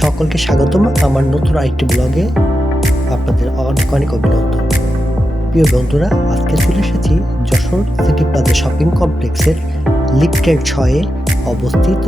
সকলকে স্বাগতম আমার নতুন আরেকটি ব্লগে আপনাদের অনেক অনেক অভিনন্দন। প্রিয় বন্ধুরা, আজকে চলে এসেছি যশোর সিটি প্লাজা শপিং কমপ্লেক্সের লিফটের ছয়ে অবস্থিত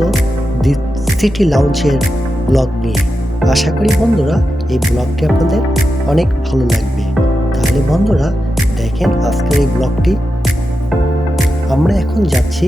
দি সিটি লাউঞ্জের ব্লগ নিয়ে। আশা করি বন্ধুরা, এই ব্লগটি আপনাদের অনেক ভালো লাগবে। তাহলে বন্ধুরা, দেখেন আজকের এই ব্লগটি। আমরা এখন যাচ্ছি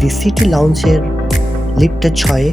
দি সিটি লাউঞ্জের লিফটের ছয়ে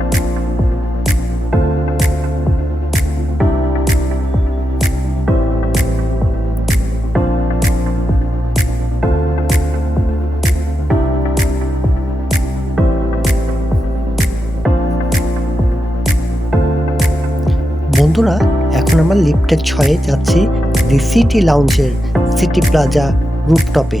বন্ধুরা, এখন আমরা লিফটের ছয়ে যাচ্ছি দি সিটি লাউঞ্জের সিটি প্লাজা রুপটপে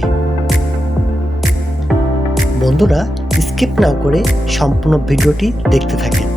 বন্ধুরা স্কিপ না করে সম্পূর্ণ ভিডিওটি দেখতে থাকেন।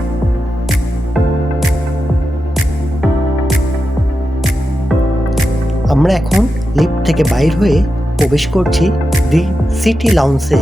আমরা এখন লিফট থেকে বাইর হয়ে প্রবেশ করছি দি সিটি লাউঞ্জে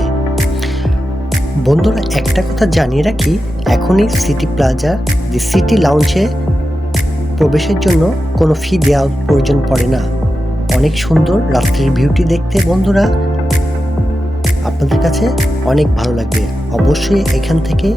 বন্ধুরা, একটা কথা জানিয়ে রাখি, এখনই সিটি প্লাজা দি সিটি লাউঞ্জে প্রবেশের জন্য কোনো ফি দেওয়ার প্রয়োজন পড়ে না। অনেক সুন্দর রাত্রির ভিউটি দেখতে বন্ধুরা। আপনাদের কাছে অনেক ভালো লাগবে। অবশ্যই এখান থেকে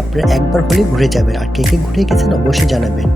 আপনারা একবার হলে ঘুরে যাবেন। আর কে কে ঘুরে গেছেন অবশ্যই জানাবেন।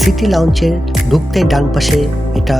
সিটি লাউঞ্জের ঢুকতে ডান পাশে এটা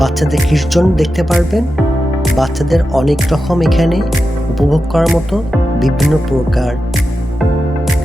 বাচ্চাদের কৃষজন দেখতে পারবেন। বাচ্চাদের অনেক রকম এখানে উপভোগ করার মতো বিভিন্ন প্রকার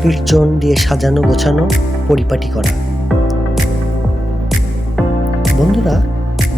কীর্তন দিয়ে সাজানো, গোছানো, পরিপাটি করা। বন্ধুরা,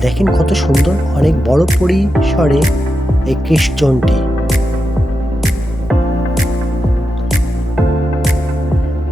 দেখেন কত সুন্দর অনেক বড় পরিসরে এই কৃষ্ণটি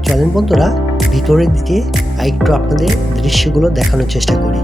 চলেন বন্ধুরা, ভিতরের দিকে আরেকটু আপনাদের দৃশ্যগুলো দেখানোর চেষ্টা করি।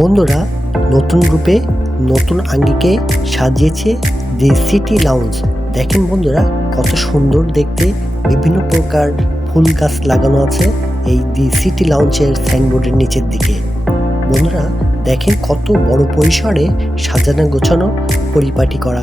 বন্ধুরা, নতুন রূপে নতুন আঙ্গিকে সাজিয়েছে দি সিটি লাউঞ্জ দেখেন বন্ধুরা, কত সুন্দর দেখতে বিভিন্ন প্রকার ফুল গাছ লাগানো আছে এই দি সিটি লাউঞ্জের সাইনবোর্ডের নিচের দিকে। বন্ধুরা, দেখেন কত বড় পরিসরে সাজানো গোছানো পরিপাটি করা।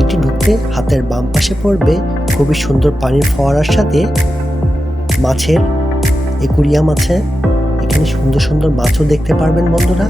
এটি ঢুকতে হাতের বাম পাশে পড়বে খুবই সুন্দর পানির ফোয়ারার সাথে মাছের একুরিয়াম আছে। এখানে সুন্দর সুন্দর মাছও দেখতে পারবেন বন্ধুরা।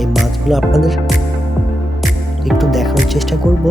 এই মাছগুলো আপনাদের একটু দেখানোর চেষ্টা করব।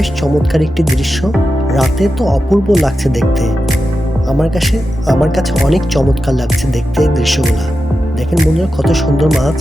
বেশ চমৎকার একটি দৃশ্য। রাতে তো অপূর্ব লাগছে দেখতে। আমার কাছে আমার কাছে অনেক চমৎকার লাগছে দেখতে দৃশ্যগুলা। দেখেন বন্ধুরা, কত সুন্দর মাছ।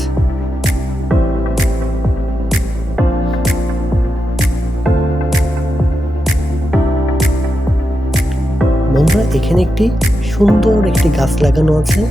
বন্ধুরা, এখানে একটি সুন্দর একটি গাছ লাগানো আছে।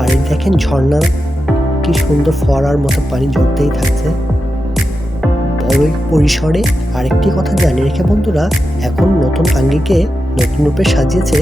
আর এই দেখেন ঝর্ণা, কি সুন্দর ফোয়ারার মতো পানি ঝরতেই থাকছে। বড়ই পরিসরে আরেকটি কথা জানিয়ে রেখে বন্ধুরা, এখন নতুন আঙ্গিকে নতুন রূপে সাজিয়েছে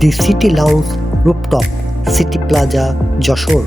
the City lounge rooftop City Plaza Jashore.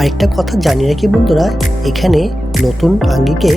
আরেকটা কথা জানিয়ে রাখি বন্ধুরা, এখানে নতুন আঙ্গিকে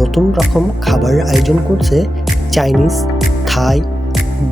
নতুন রকম খাবারের আয়োজন করছে চাইনিজ, থাই,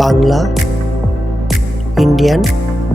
বাংলা, ইন্ডিয়ান,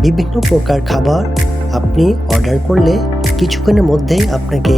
বিভিন্ন প্রকার খাবার। আপনি অর্ডার করলে কিছুক্ষণের মধ্যেই আপনাকে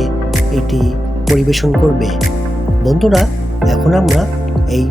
এটি পরিবেশন করবে। বন্ধুরা, এখন আমরা এই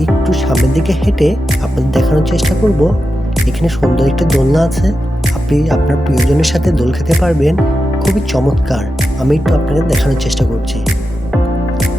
একটু সামনের দিকে হেঁটে আপনাদের দেখানোর চেষ্টা করব। এখানে সুন্দর একটা দোলনা আছে। আপনি, আপনার প্রিয়জনের সাথে দোল খেতে পারবেন। খুবই চমৎকার। আমি একটু আপনাদের দেখানোর চেষ্টা করছি।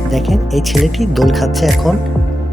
দেখেন, এই ছেলেটি দোল খাচ্ছে এখন।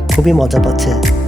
খুবই মজা পাচ্ছে।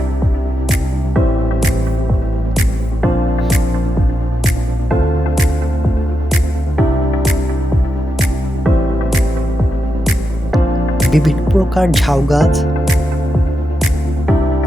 বিভিন্ন প্রকার ঝাউ গাছ,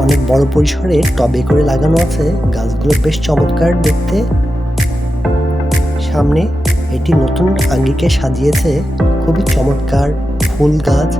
অনেক বড় পরিসরে টবে করে লাগানো আছে। গাছগুলো বেশ চমৎকার দেখতে। সামনে এটি নতুন আঙ্গিকে সাজিয়েছে। খুবই চমৎকার ফুল গাছ।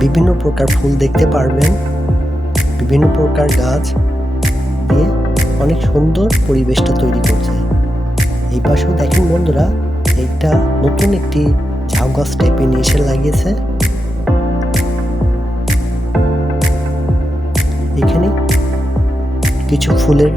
বিভিন্ন প্রকার ফুল দেখতে পারবেন। বিভিন্ন প্রকার গাছ দিয়ে অনেক সুন্দর পরিবেশটা তৈরি করছে। এই পাশেও দেখেন বন্ধুরা, এইটা নতুন একটি ঝাউ গাছ টাইপে নিয়ে এসে লাগিয়েছে। এখানে কিছু ফুলের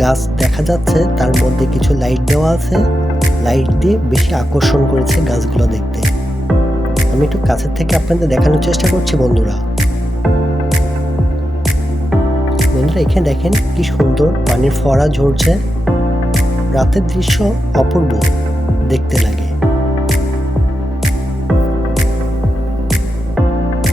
গাছ দেখা যাচ্ছে। তার মধ্যে কিছু লাইট দেওয়া আছে। লাইট দিয়ে বেশি আকর্ষণ করেছে গাছগুলো দেখতে। আমি একটু কাছের থেকে আপনাদের দেখানোর চেষ্টা করছি, বন্ধুরা। বন্ধুরা, এখানে দেখেন কি সুন্দর পানির ফোয়ারা ঝরছে। রাতের দৃশ্য অপূর্ব দেখতে লাগে।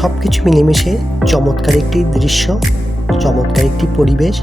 সব কিছু মিলেমিশে চমৎকার একটি দৃশ্য, চমৎকার একটি পরিবেশ,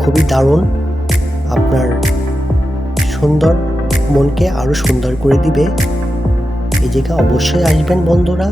খুবই দারুণ। আপনার সুন্দর মনকে আরও সুন্দর করে দিবে। এই জায়গা অবশ্যই আসবেন বন্ধুরা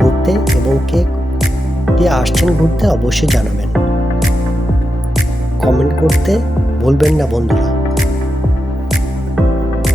ঘুরতে এবং কে কে আসছেন ঘুরতে অবশ্যই জানাবেন। কমেন্ট করতে ভুলবেন না বন্ধুরা।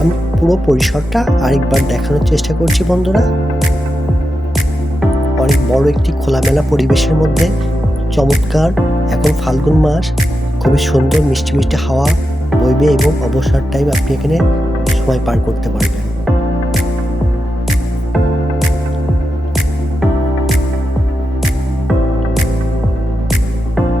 আমি পুরো পরিসরটা আরেকবার দেখানোর চেষ্টা করছি বন্ধুরা। বড় একটি খোলামেলা পরিবেশের মধ্যে চমৎকার। এখন ফাল্গুন মাস, খুবই সুন্দর মিষ্টি মিষ্টি হাওয়া বইবে এবং অবসর টাইম আপনি এখানে সময় পার করতে পারবেন।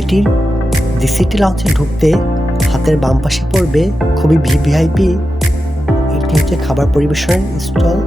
এটির দি সিটি লঞ্চে ঢুকতে হাতের বাম পাশে পড়বে খুবই ভিভিআইপি এটি হচ্ছে খাবার পরিবেশনের স্টল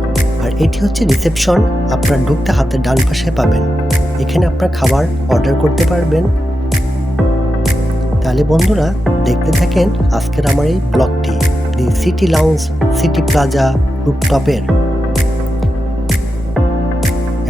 আর এটি হচ্ছে রিসেপশন। আপনার ঢুকতে হাতের ডান পাশে পাবেন। এখানে আপনার খাবার অর্ডার করতে পারবেন। তাহলে বন্ধুরা, দেখতে থাকেন আজকের আমার এই ব্লগটি। The City lounge City Plaza রুপটপের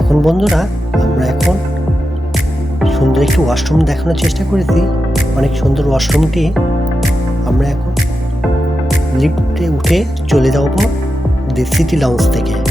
এখন বন্ধুরা, আমরা এখন সুন্দর একটি ওয়াশরুম দেখানোর চেষ্টা করেছি। অনেক সুন্দর ওয়াশরুমটি। আমরা এখন লিফটে উঠে চলে যাব দি সিটি লাউঞ্জ থেকে।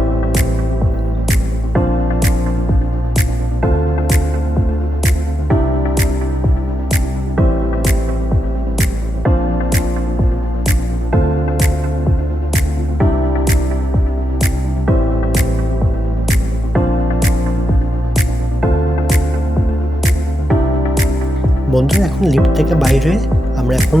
বন্ধুরা, এখন লিফট থেকে বাইরে আমরা এখন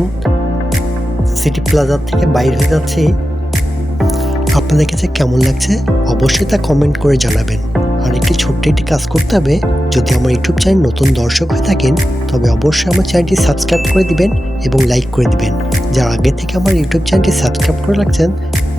সিটি প্লাজার থেকে বাইরে হয়ে যাচ্ছি। আপনাদের কাছে কেমন লাগছে অবশ্যই তা কমেন্ট করে জানাবেন। আর একটি ছোট্ট একটি কাজ করতে হবে, যদি আমার ইউটিউব চ্যানেল নতুন দর্শক হয়ে থাকেন, তবে অবশ্যই আমার চ্যানেলটি সাবস্ক্রাইব করে দিবেন এবং লাইক করে দিবেন। যারা আগে থেকে আমার ইউটিউব চ্যানেলটি সাবস্ক্রাইব করে রাখছেন,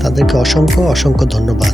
তাদেরকে অসংখ্য অসংখ্য ধন্যবাদ।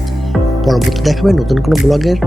পরবর্তী দেখাবে নতুন কোনো ব্লগের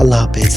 আল্লাহ হাফেজ।